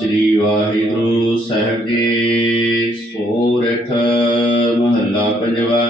ਸ੍ਰੀ ਵਾਹਿਗੁਰੂ ਸਾਹਿਬ ਜੀ, ਸੋਰਠ ਮਹੱਲਾ ਪੰਜਵਾ।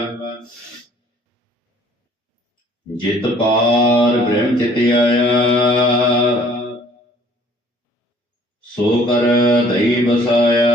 ਜਿਤ ਪਾਰ ਬ੍ਰਹਮ ਚਿਤ ਆਇਆ, ਸੋ ਕਰ ਦਈ ਬਸਾਇਆ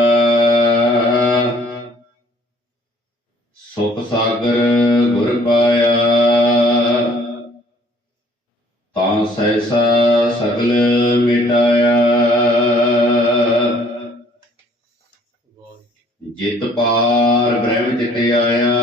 ਸੁਖ ਸਾਗਰ ਗੁਰ ਪਾਇਆ, ਤਾਂ ਸੈਸਾ ਸਗਲ ਮਿਟਾਇਆ। ਜਿਤ ਪਾਰ ਬ੍ਰਹਮ ਚਿਤ ਆਇਆ।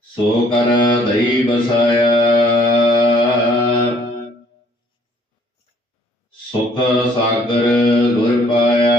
ਸੋ ਕਰ ਦਈ ਬਸਾਇਆ ਸੁਖ ਸਾਗਰ ਗੁਰ ਪਾਇਆ।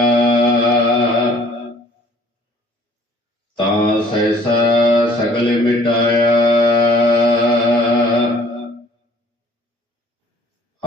ਤਾਂ ਸੈਸਾ ਸਗਲ ਮਿਟਾਇਆ।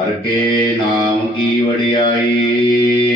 ਹਰ ਕੇ ਨਾਮ ਕੀ ਵਡਿਆਈ।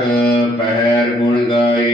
ਆਠ ਪਹਿਰ ਗੁਣ ਗਾਏ।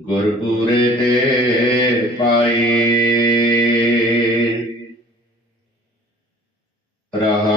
ਗੁਰਪੂਰੇ ਤੇ ਪਾਏ। ਰਹਾਉ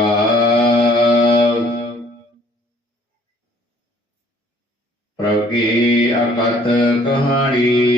ਪ੍ਰਭ ਕੀ ਅਕਤ ਕਹਾਣੀ।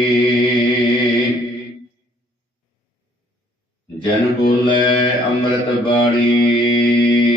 ਜਨ ਬੋਲੇ ਅੰਮ੍ਰਿਤ ਬਾਣੀ।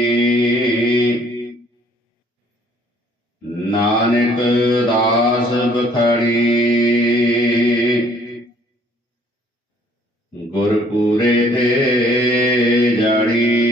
ਨਾਨਕ ਦਾਸ ਬਖਾੜੀ। ਗੁਰ ਤੇ ਜਾਣੀ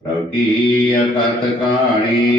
ਪ੍ਰਭ ਕੀ ਅਕਤ ਕਹਾਣੀ।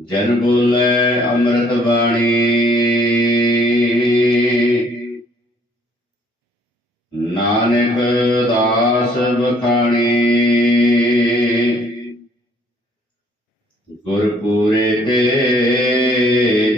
ਜਨ ਬੋਲੇ ਅੰਮ੍ਰਿਤ ਬਾਣੀ। ਨਾਨਕ ਦਾਸ ਬਖਾਣੇ ਗੁਰਪੂਰੇ ਤੇ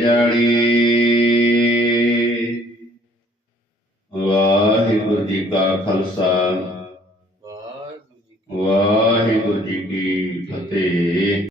ਜਾਣੀ ਵਾਹਿਗੁਰੂ ਜੀ ਕਾ ਖਾਲਸਾ। ਵਾਹਿਗੁਰੂ ਜੀ ਕੀ ਫਤਿਹ।